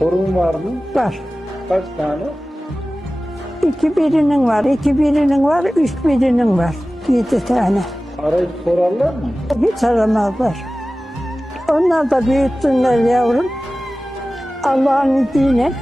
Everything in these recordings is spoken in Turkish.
Torun var mı? Var. Kaç tane? İki birinin var, iki birinin var, üç birinin var. Yedi tane. Arayıp sorarlar mı? Hiç aramazlar. Onlar da büyüttünler yavrum. Allah'ın izniyle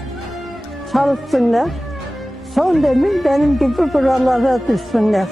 çalışsınlar. Son demin benim gibi buralara düşsünler.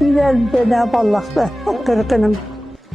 Güzel Cenab-ı Allah'ta o kırgınım.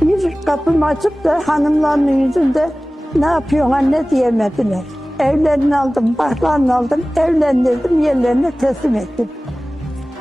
Bir kapımı açıp da hanımların yüzünde ne yapıyorsun anne diyemediler. Evlerini aldım, bahlarını aldım, evlendirdim, yerlerine teslim ettim.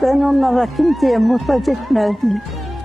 Ben onlara kimseye muhtaç etmedim.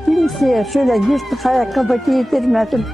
Kimseye şöyle yırtık ayakkabı giydirmedim.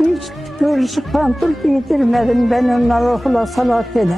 Hiç kırışık pantol giydirmedim ben onlara okula salarken.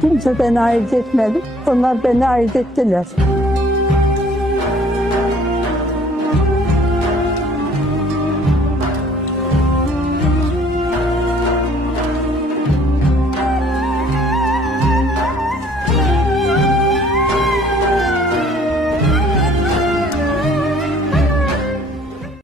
Kimseden ayırt etmedim. Onlar beni ayırt ettiler.